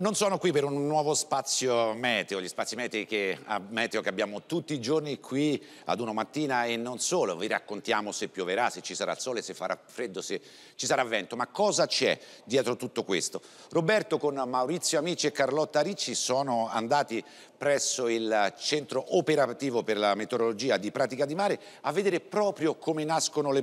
Non sono qui per un nuovo spazio meteo, gli spazi meteo che, meteo che, abbiamo tutti i giorni qui ad una mattina e non solo, vi raccontiamo se pioverà, se ci sarà sole, se farà freddo, se ci sarà vento, ma cosa c'è dietro tutto questo? Roberto con Maurizio Amici e Carlotta Ricci sono andati presso il centro operativo per la meteorologia di Pratica di Mare a vedere proprio come nascono le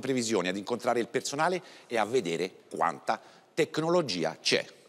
previsioni, ad incontrare il personale e a vedere quanta tecnologia c'è.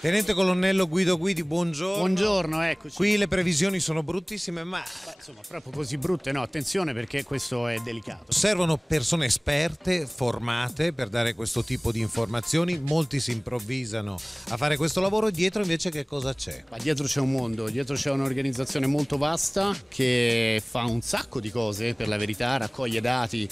Tenente colonnello Guido Guidi, buongiorno. Buongiorno, eccoci. Qui le previsioni sono bruttissime, ma... Beh, insomma, proprio così brutte, no, attenzione perché questo è delicato. Servono persone esperte, formate per dare questo tipo di informazioni, molti si improvvisano a fare questo lavoro, dietro invece che cosa c'è? Ma dietro c'è un mondo, dietro c'è un'organizzazione molto vasta che fa un sacco di cose, per la verità, raccoglie dati.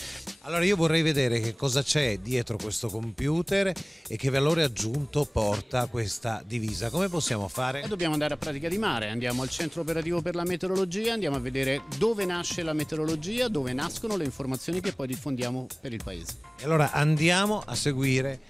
Allora io vorrei vedere che cosa c'è dietro questo computer e che valore aggiunto porta questa divisa. Come possiamo fare? E dobbiamo andare a pratica di mare, andiamo al centro operativo per la meteorologia, andiamo a vedere dove nasce la meteorologia, dove nascono le informazioni che poi diffondiamo per il paese. E allora andiamo a seguire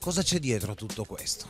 cosa c'è dietro a tutto questo.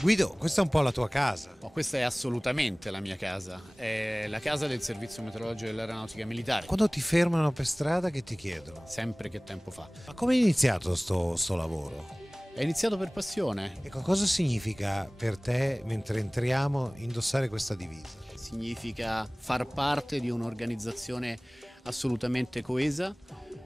Guido, questa è un po' la tua casa. Oh, questa è assolutamente la mia casa, è la casa del servizio meteorologico dell'aeronautica militare. Quando ti fermano per strada che ti chiedono? Sempre che tempo fa. Ma come è iniziato sto, sto lavoro? È iniziato per passione. Ecco, cosa significa per te, mentre entriamo, indossare questa divisa? Significa far parte di un'organizzazione assolutamente coesa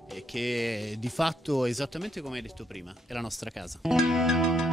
e che di fatto, esattamente come hai detto prima, è la nostra casa.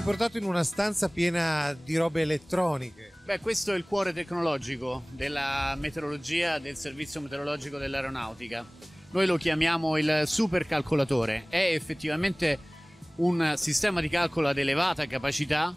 Hai portato in una stanza piena di robe elettroniche. Beh, questo è il cuore tecnologico della meteorologia, del servizio meteorologico dell'aeronautica. Noi lo chiamiamo il supercalcolatore. È effettivamente un sistema di calcolo ad elevata capacità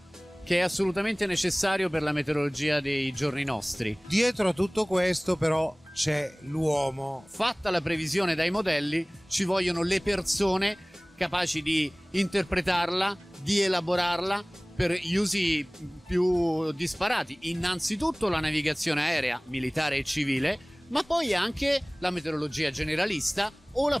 che è assolutamente necessario per la meteorologia dei giorni nostri. Dietro a tutto questo però c'è l'uomo. Fatta la previsione dai modelli, ci vogliono le persone capaci di interpretarla, di elaborarla per gli usi più disparati. Innanzitutto la navigazione aerea, militare e civile, ma poi anche la meteorologia generalista o la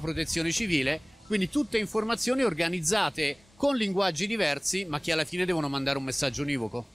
protezione civile, quindi tutte informazioni organizzate con linguaggi diversi, ma che alla fine devono mandare un messaggio univoco.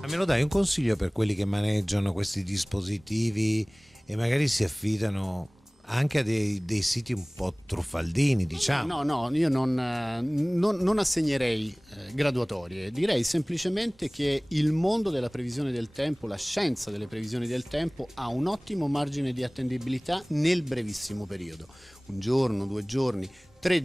Ma me lo dai un consiglio per quelli che maneggiano questi dispositivi e magari si affidano anche a dei, dei, siti un po' truffaldini, diciamo. No, no, io non, non, non assegnerei eh, graduatorie, direi semplicemente che il mondo della previsione del tempo, la scienza delle previsioni del tempo ha un ottimo margine di attendibilità nel brevissimo periodo, un giorno, due giorni, tre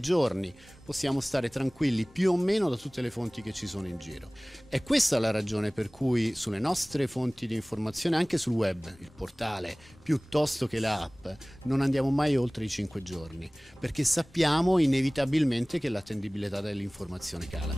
giorni possiamo stare tranquilli più o meno da tutte le fonti che ci sono in giro. È questa la ragione per cui sulle nostre fonti di informazione, anche sul web, il portale, piuttosto che l'app, non andiamo mai oltre i cinque giorni, perché sappiamo inevitabilmente che l'attendibilità dell'informazione cala.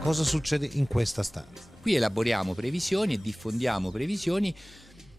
Cosa succede in questa stanza? Qui elaboriamo previsioni e diffondiamo previsioni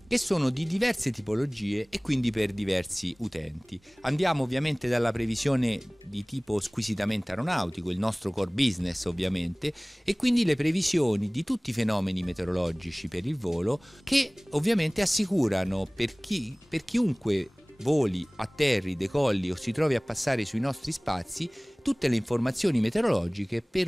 che sono di diverse tipologie e quindi per diversi utenti. Andiamo ovviamente dalla previsione di tipo squisitamente aeronautico, il nostro core business ovviamente, e quindi le previsioni di tutti i fenomeni meteorologici per il volo che ovviamente assicurano per, chi, per chiunque voli, atterri, decolli o si trovi a passare sui nostri spazi tutte le informazioni meteorologiche per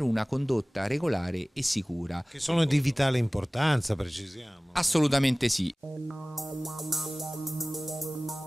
una condotta regolare e sicura. Che sono di vitale importanza, precisiamo. Assolutamente sì.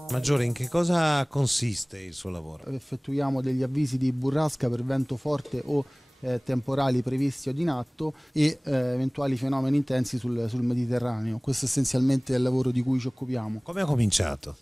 Maggiore, in che cosa consiste il suo lavoro? Effettuiamo degli avvisi di burrasca per vento forte o eh, temporali previsti o in atto e eh, eventuali fenomeni intensi sul, sul Mediterraneo. Questo essenzialmente è il lavoro di cui ci occupiamo. Come ha cominciato?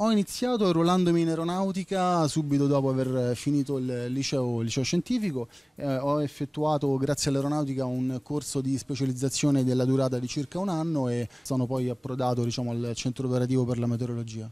Ho iniziato arruolandomi in aeronautica subito dopo aver finito il liceo, liceo scientifico. Eh, ho effettuato, grazie all'aeronautica, un corso di specializzazione della durata di circa un anno e sono poi approdato diciamo, al centro operativo per la meteorologia.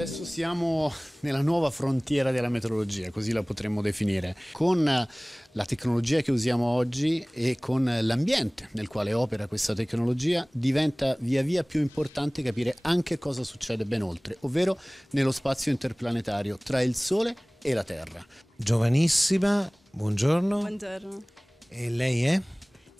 Adesso siamo nella nuova frontiera della meteorologia, così la potremmo definire, con la tecnologia che usiamo oggi e con l'ambiente nel quale opera questa tecnologia diventa via via più importante capire anche cosa succede ben oltre, ovvero nello spazio interplanetario tra il Sole e la terra. Giovanissima, buongiorno. Buongiorno. E lei è?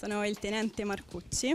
Sono il tenente Marcucci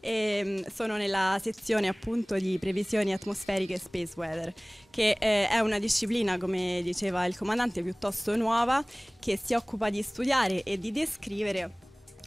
e mm, sono nella sezione appunto di previsioni atmosferiche e space weather, che eh, è una disciplina, come diceva il comandante, piuttosto nuova, che si occupa di studiare e di descrivere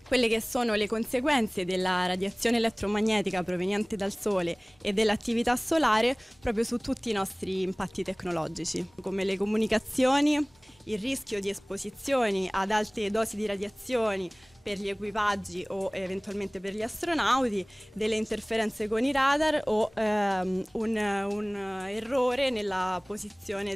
quelle che sono le conseguenze della radiazione elettromagnetica proveniente dal Sole e dell'attività solare proprio su tutti i nostri impatti tecnologici, come le comunicazioni, il rischio di esposizioni ad alte dosi di radiazioni per gli equipaggi o eventualmente per gli astronauti, delle interferenze con i radar o ehm, un, un, errore nella posizione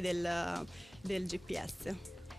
del, del GPS.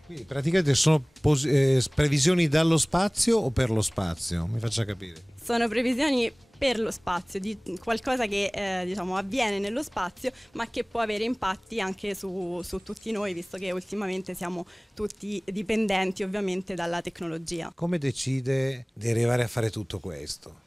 Quindi praticamente sono eh, previsioni dallo spazio o per lo spazio? Mi faccia capire. Sono previsioni per lo spazio, di qualcosa che eh, diciamo, avviene nello spazio ma che può avere impatti anche su, su, tutti noi visto che ultimamente siamo tutti dipendenti ovviamente dalla tecnologia. Come decide di arrivare a fare tutto questo?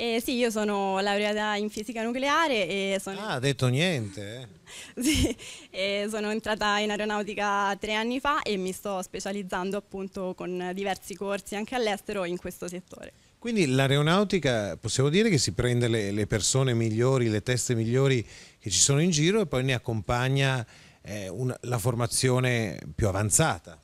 Eh, sì, io sono laureata in fisica nucleare e sono... Ah, ha detto niente, eh? sì, e sono entrata in aeronautica tre anni fa e mi sto specializzando appunto con diversi corsi anche all'estero in questo settore. Quindi l'aeronautica possiamo dire che si prende le, le, persone migliori, le teste migliori che ci sono in giro e poi ne accompagna eh, una, la formazione più avanzata.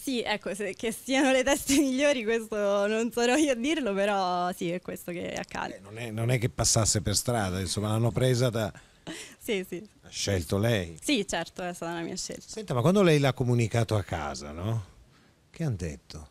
Sì, ecco, che siano le teste migliori, questo non sono io a dirlo, però sì, è questo che accade. Eh, non, è, non, è, che passasse per strada, insomma, l'hanno presa da... sì, sì. Ha scelto lei? Sì, certo, è stata la mia scelta. Senta, ma quando lei l'ha comunicato a casa, no? Che hanno detto?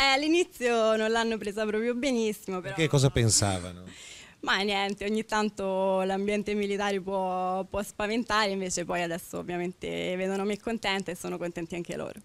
Eh, all'inizio non l'hanno presa proprio benissimo, però... Che cosa pensavano? Ma niente, ogni tanto l'ambiente militare può, può spaventare, invece poi adesso ovviamente vedono me contenta e sono contenti anche loro.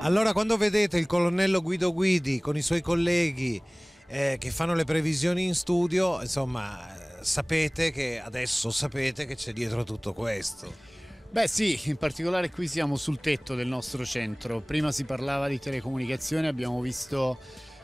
Allora quando vedete il colonnello Guido Guidi con i suoi colleghi eh, che fanno le previsioni in studio, insomma, eh, sapete che adesso sapete che c'è dietro tutto questo. Beh sì, in particolare qui siamo sul tetto del nostro centro. Prima si parlava di telecomunicazione, abbiamo visto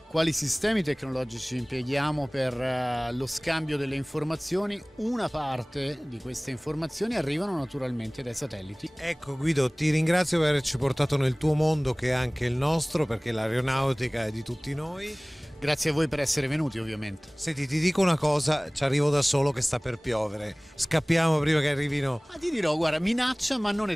quali sistemi tecnologici impieghiamo per uh, lo scambio delle informazioni. Una parte di queste informazioni arrivano naturalmente dai satelliti. Ecco Guido, ti ringrazio per averci portato nel tuo mondo che è anche il nostro, perché l'aeronautica è di tutti noi. Grazie a voi per essere venuti ovviamente. Senti, ti dico una cosa, ci arrivo da solo che sta per piovere. Scappiamo prima che arrivino. Ma ti dirò, guarda, minaccia ma non è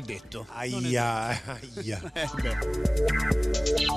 detto. Aia, non è detto. aia.